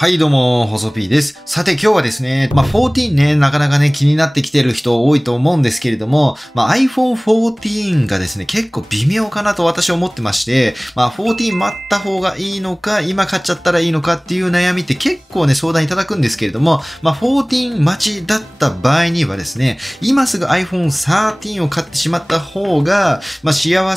はい、どうも、細 P です。さて今日はですね、まあ、14ね、なかなかね、気になってきてる人多いと思うんですけれども、まあ、iPhone 14がですね、結構微妙かなと私は思ってまして、まあ、14待った方がいいのか、今買っちゃったらいいのかっていう悩みって結構ね、相談いただくんですけれども、まあ、14待ちだった場合にはですね、今すぐ iPhone 13を買ってしまった方が、まあ、幸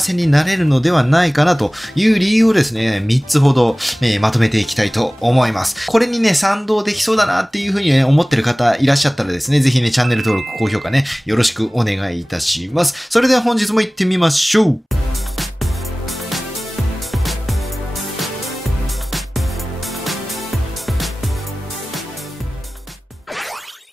せになれるのではないかなという理由をですね、3つほど、えーまとめていきたいと思います。これにね、賛同できそうだなっていうふうにね、思ってる方いらっしゃったらですね、ぜひね、チャンネル登録、高評価ね、よろしくお願いいたします。それでは本日も行ってみましょう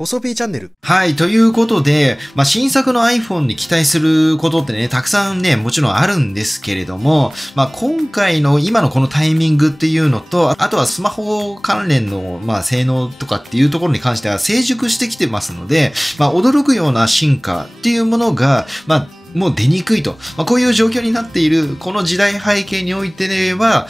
細 P チャンネル。はい。ということで、まあ、新作の iPhone に期待することってね、たくさんね、もちろんあるんですけれども、まあ、今回の今のこのタイミングっていうのと、あとはスマホ関連の、まあ、性能とかっていうところに関しては成熟してきてますので、まあ、驚くような進化っていうものが、まあ、もう出にくいと。まあ、こういう状況になっている、この時代背景においては、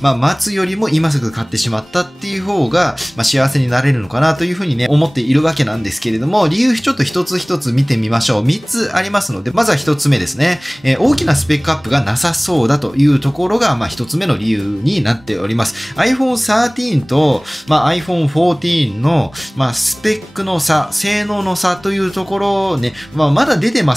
まあ、待つよりも今すぐ買ってしまったっていう方が、まあ、幸せになれるのかなというふうにね、思っているわけなんですけれども、理由ちょっと一つ一つ見てみましょう。三つありますので、まずは一つ目ですね。えー大きなスペックアップがなさそうだというところが、まあ、一つ目の理由になっております。iPhone 13と、まあ、iPhone 14の、まあ、スペックの差、性能の差というところをね、まあ、まだ出てま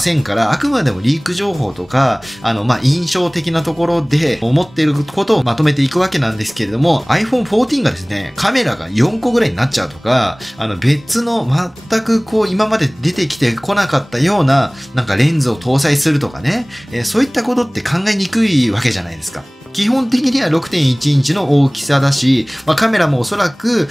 せんから、あくまでもリーク情報とか、あの、まあ、印象的なところで思っていることをまとめていくわけなんですけれども、iPhone 14がですね、カメラが4個ぐらいになっちゃうとか、あの、別の全くこう、今まで出てきてこなかったような、なんかレンズを搭載するとかね、えーそういったことって考えにくいわけじゃないですか。基本的には6.1インチの大きさだし、まあ、カメラもおそらく、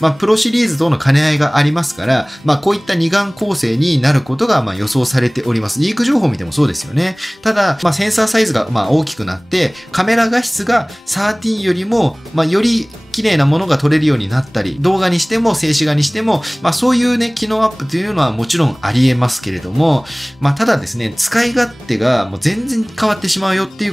まあ、プロシリーズとの兼ね合いがありますから、まあ、こういった二眼構成になることがま予想されております。リーク情報を見てもそうですよね。ただ、ま、センサーサイズがま大きくなって、カメラ画質が13よりも、ま、より綺麗なものが撮れるようになったり、動画にしても静止画にしても、まあそういうね、機能アップというのはもちろんあり得ますけれども、まあただですね、使い勝手がもう全然変わってしまうよっていう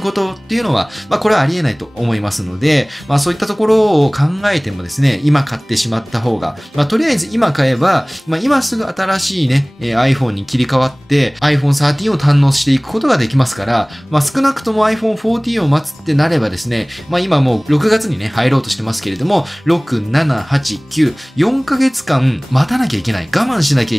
ことっていうのは、まあこれはあり得ないと思いますので、まあそういったところを考えてもですね、今買ってしまった方が、まあとりあえず今買えば、まあ今すぐ新しいね、iPhone に切り替わって iPhone 13を堪能していくことができますから、まあ少なくとも iPhone 14を待つってなればですね、まあ今もう6月にね、入ろうとしてますけどけれども、6、7、8、9、4ヶ月間待たなきゃいけない、我慢しなきゃ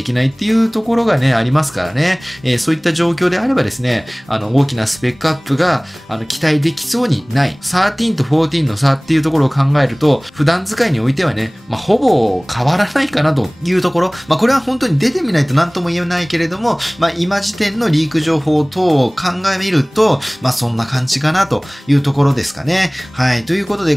いけないっていうところがね、ありますからね、えーそういった状況であればですね、あの、大きなスペックアップが、あの、期待できそうにない、13と14の差っていうところを考えると、普段使いにおいてはね、まあ、ほぼ変わらないかなというところ、まあ、これは本当に出てみないと何とも言えないけれども、まあ、今時点のリーク情報等を考えみると、まあ、そんな感じかなというところですかね。はい。ということで、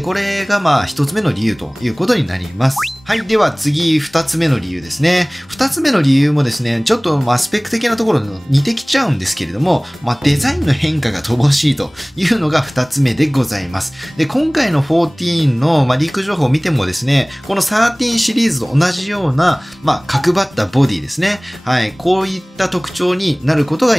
これがまあ、一つ目の理由ということになります。はい。では次、二つ目の理由ですね。二つ目の理由もですね、ちょっとまあ、スペック的なところの似てきちゃうんですけれども、まあ、デザインの変化が乏しいというのが二つ目でございます。で、今回の14の、まあ、リーク情報を見てもですね、この13シリーズと同じような、まあ、角張ったボディですね。はい。こういった特徴になることが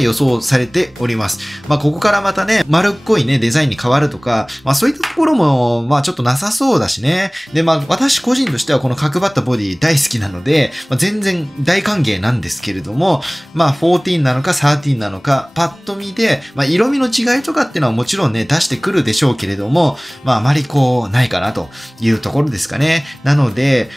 予想されております。まあ、ここからまたね、丸っこいね、デザインに変わるとか、まあ、そういったところも、まあ、ちょっとなさそうだしね。で、まあ、私個人としてはこの角張ったボディ大好きなので、まあ、全然大歓迎なんですけれども、まあ、14なのか13なのか、パッと見で、まあ、色味の違いとかっていうのはもちろんね、出してくるでしょうけれども、まあ、あまりこう、ないかなというところですかね。なので、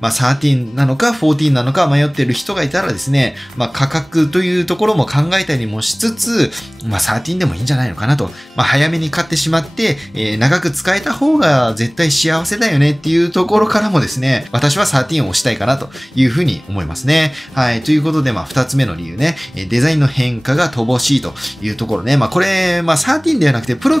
まあ、13なのか14なのか迷ってる人がいたらですね、まあ、価格というところも考えたりもしつつ、まあ、13でもいいんじゃないのかなと。まあ、早めに買ってしまって、えー長く使えた方が絶対幸せだよねっていうところからもですね、私は13を押したいかなというふうに思いますね。はい。ということで、まあ、二つ目の理由ね、デザインの変化が乏しいというところね。まあ、これ、まあ、13ではなくて、プロ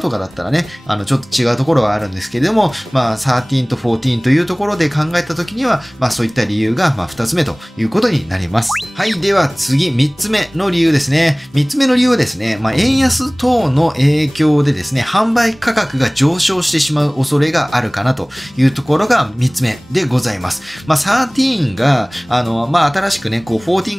とかだったらね、あの、ちょっと違うところはあるんですけれども、まあ、13と14というところで考えたときには、まあ、そういった理由が、まあ、二つ目ということになります。はい。では、次、三つ目の理由ですね。三つ目の理由はですね、まあ、円安等の影響でですね、販売価格が上昇してしまう恐れがあるかなといういうところが3つ目でございます。まあ、13が、あの、まあ、新しくね、こう、14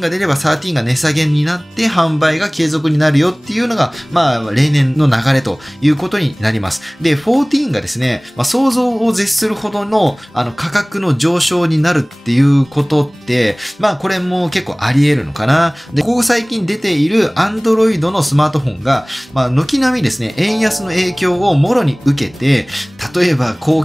が出れば13が値下げになって販売が継続になるよっていうのが、まあ、例年の流れということになります。で、14がですね、まあ、想像を絶するほどの、あの、価格の上昇になるっていうことって、まあ、これも結構あり得るのかな。で、ここ最近出ている Android のスマートフォンが、まあ、軒並みですね、円安の影響をもろに受けて、例えば高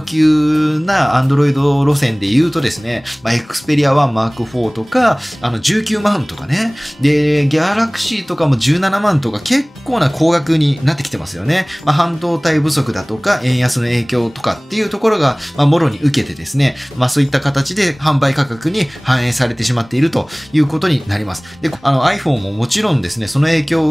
級な Android 路線で言うとですね、まあ、Xperia 1 Mark IV とか、あの19万とかね、で、Galaxy とかも17万とか結構な高額になってきてますよね。まあ、半導体不足だとか、円安の影響とかっていうところが、まあ、もろに受けてですね、まあ、そういった形で販売価格に反映されてしまっているということになります。で、あの iPhone ももちろんですね、その影響を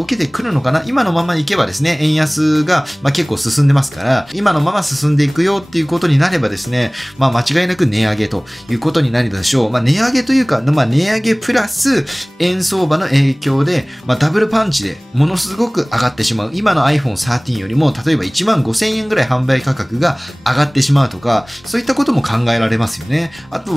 受けてくるのかな今のままいけばですね、円安が、ま、結構進んでますから、今のまま進んでいくよっていうことになればですね、まあ、間違いなく値上げといういうことになるでしょう。まあ、値上げというか、まあ、値上げプラス円相場の影響で、まあ、ダブルパンチでものすごく上がってしまう。今の iPhone 13よりも、例えば1万5000円ぐらい販売価格が上がってしまうとか、そういったことも考えられますよね。あと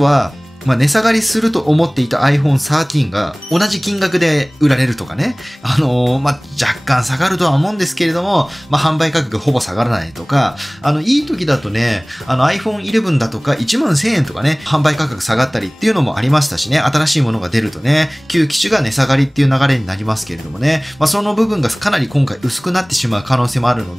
は、まあ、値下がりすると思っていた iPhone 13が同じ金額で売られるとかね。あのー、まあ、若干下がるとは思うんですけれども、まあ、販売価格ほぼ下がらないとか、あの、いい時だとね、あの iPhone 11だとか1万1000円とかね、販売価格下がったりっていうのもありましたしね、新しいものが出るとね、旧機種が値下がりっていう流れになりますけれどもね、まあ、その部分がかなり今回薄くなってしまう可能性もあるの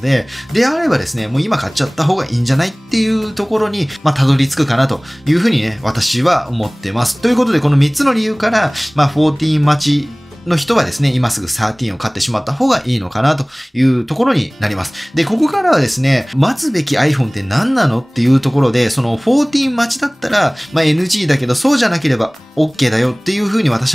で、であればですね、もう今買っちゃった方がいいんじゃないっていうところに、まあ、たどり着くかなというふうにね、私は思ってます。ということで、この3つの理由から、まあ、14待ちの人はですね、今すぐ13を買ってしまった方がいいのかなというところになります。で、ここからはですね、待つべき iPhone って何なのっていうところで、その14待ちだったら、まあ、NG だけど、そうじゃなければ OK だよっていうふうに私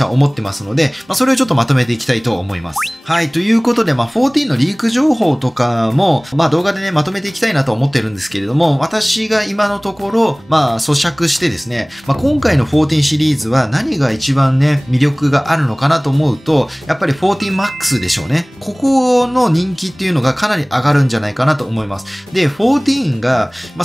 は思ってますので、まあ、それをちょっとまとめていきたいと思います。はい、ということで、まあ、14のリーク情報とかも、まあ、動画でね、まとめていきたいなと思ってるんですけれども、私が今のところ、まあ、咀嚼してですね、まあ、今回の14シリーズは何が一番ね、魅力があるのかなと思うと、やっぱり 14MAX でしょうね。ここの人気っていうのがかなり上がるんじゃないかなと思います。で、14が、まあ、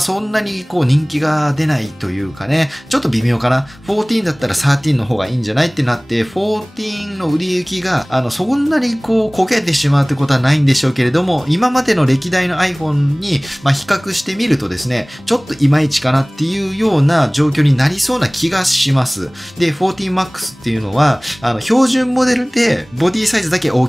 そんなにこう人気が出ないというかね、ちょっと微妙かな。14だったら13の方がいいんじゃないってなって、14の売り行きが、あの、そんなにこう、こけてしまうってことはないんでしょうけれども、今までの歴代の iPhone に、まあ、比較してみるとですね、ちょっといまいちかなっていうような状況になりそうな気がします。で、14MAX っていうのは、あの、標準モデルでボディサイズだけ大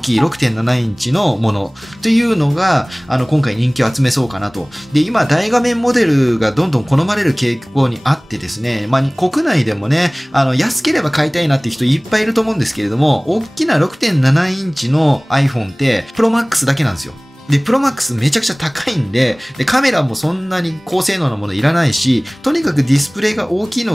きい6.7インチのものというのが、あの、今回人気を集めそうかなと。で、今、大画面モデルがどんどん好まれる傾向にあってですね、まあ、国内でもね、あの、安ければ買いたいなっていう人いっぱいいると思うんですけれども、大きな6.7インチの iPhone って、Pro Max だけなんですよ。で、プロマックスめちゃくちゃ高いんで、で、カメラもそんなに高性能なものいらないし、とにかくディスプレイが大きいの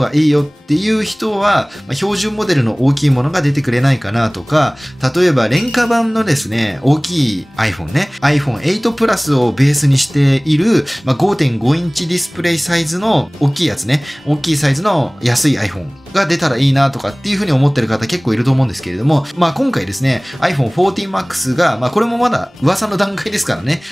がいいよっていう人は、まあ、標準モデルの大きいものが出てくれないかなとか、例えば廉価版のですね、大きい iPhone ね、iPhone8 プラスをベースにしている、まあ、5.5インチディスプレイサイズの大きいやつね、大きいサイズの安い iPhone が出たらいいなとかっていうふうに思ってる方結構いると思うんですけれども、まあ今回ですね、iPhone 14 Max が、まあこれもまだ噂の段階ですからね、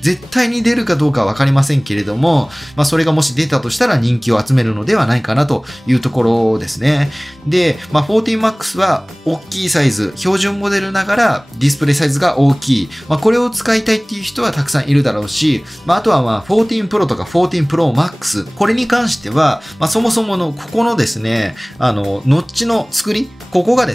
絶対に出るかどうかわかりませんけれども、まあそれがもし出たとしたら人気を集めるのではないかなというところですね。で、まあ14 Max は大きいサイズ、標準モデルながらディスプレイサイズが大きい。まあこれを使いたいっていう人はたくさんいるだろうし、まああとはまあ14 Pro とか14 Pro Max、これに関しては、まあそもそものここのですね、あの、の、ノッチの作り、ここがで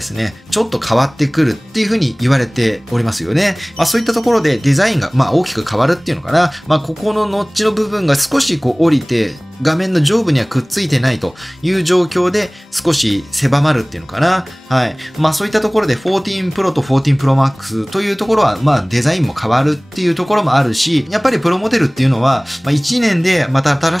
すね、ちょっと変わってくるっていうふうに言われておりますよね。まあそういったところでデザインが、まあ大きく変わるっていうのかな。まあここのノッチの部分が少しこう降りて、画面の上部にはくっついてないという状況で少し狭まるっていうのかな。はい。まあそういったところで14 Pro と14 Pro Max というところはまあデザインも変わるっていうところもあるし、やっぱりプロモデルっていうのは、まあ、1年でまた新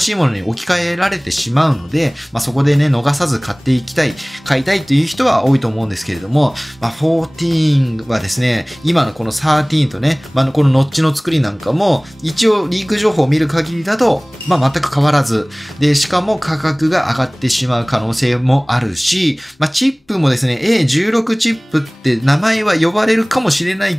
しいものに置き換えられてしまうので、まあそこでね、逃さず買っていきたい、買いたいという人は多いと思うんですけれども、まあ14はですね、今のこの13とね、まあこのノッチの作りなんかも、一応リーク情報を見る限りだと、まあ全く変わらず、。で、しかも価格が上がってしまう可能性もあるし、まあ、チップもですね、A16 チップって名前は呼ばれるかもしれない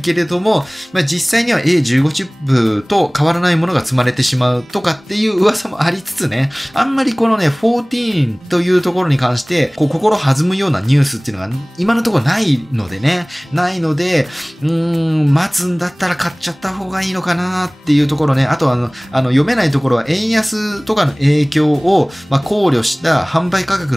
けれども、まあ、実際には A15 チップと変わらないものが積まれてしまうとかっていう噂もありつつね、あんまりこのね、14というところに関して、こう、心弾むようなニュースっていうのが今のところないのでね、ないので、うーん、待つんだったら買っちゃった方がいいのかなっていうところね、あとはあの、あの読めないところは円安とかの影影響を、ま、考慮した販売価格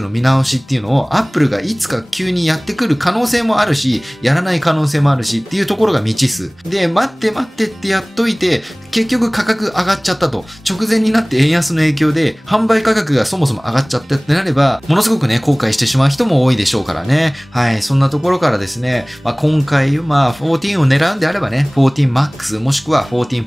の見直しっていうのを Apple がいつか急にやってくる可能性もあるし、やらない可能性もあるしっていうところが未知数。で、待って待ってってやっといて、結局価格上がっちゃったと。直前になって円安の影響で販売価格がそもそも上がっちゃったってなれば、ものすごくね、後悔してしまう人も多いでしょうからね。はい、そんなところからですね、まあ、今回、まあ、14を狙うんであればね、14 Max もしくは14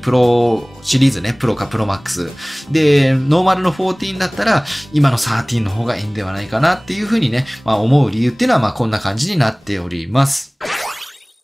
Pro シリーズね、プロかプロマックス。で、ノーマルの14だったら、今の13の方がいいんではないかなっていうふうにね、まあ思う理由っていうのは、まあこんな感じになっております。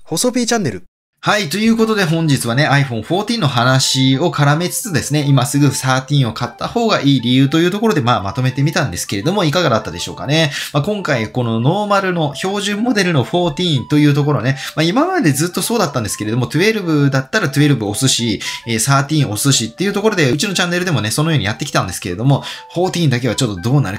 細 P チャンネル。はい。ということで本日はね、iPhone 14の話を絡めつつですね、今すぐ13を買った方がいい理由というところで、まあまとめてみたんですけれども、いかがだったでしょうかね。まあ、今回このノーマルの標準モデルの14というところね、まあ、今までずっとそうだったんですけれども、12だったら12押すし、え13押すしっていうところで、うちのチャンネルでもね、そのようにやってきたんですけれども、14だけはちょっとどうなる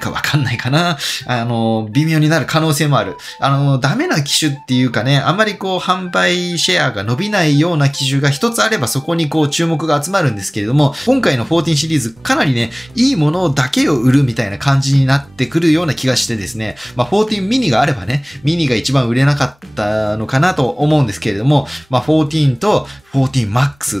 かわかんないかな。あの、微妙になる可能性もある。あの、ダメな機種っていうかね、あんまりこう、販売シェアが伸び伸びないような機種が一つあればそこにこう注目が集まるんですけれども、今回の14シリーズかなりね、いいものだけを売るみたいな感じになってくるような気がしてですね、まあ14ミニがあればね、ミニが一番売れなかったのかなと思うんですけれども、まあ14と14 Max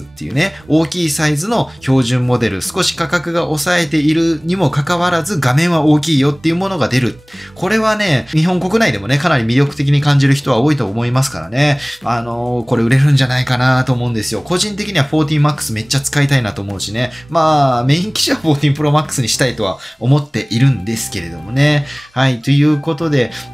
っていうね、大きいサイズの標準モデル、少し価格が抑えているにもかかわらず画面は大きいよっていうものが出る。これはね、日本国内でもね、かなり魅力的に感じる人は多いと思いますからね、あのー、これ売れるるんじゃないかなと思うんですよ。個人的には 14MAX めっちゃ使いたいなと思うしね、まあ、メイン機種は14 Pro Max にしたいとは思っているんですけれどもね。はい、ということで、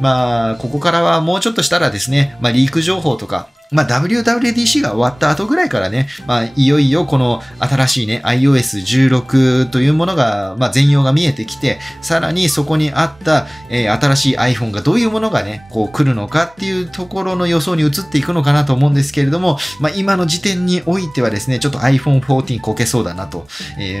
まあ、ここからはもうちょっとしたらですね、まあ、リーク情報とか、まあ、WWDC が終わった後ぐらいからね、まあ、いよいよこの新しいね、iOS16 というものが、まあ、全容が見えてきて、さらにそこにあった、えー、新しい iPhone がどういうものがね、こう来るのかっていうところの予想に移っていくのかなと思うんですけれども、まあ、今の時点においてはですね、ちょっと iPhone 14こけそうだなと、え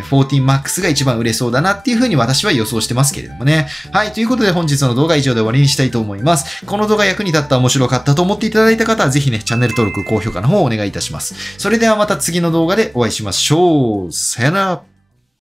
ー、14 Max が一番売れそうだなっていうふうに私は予想してますけれどもね。はい、ということで本日の動画は以上で終わりにしたいと思います。この動画役に立った面白かったと思っていただいた方はぜひね、チャンネルネル登録、高評価の方をお願いいたします。それではまた次の動画でお会いしましょう。さよなら。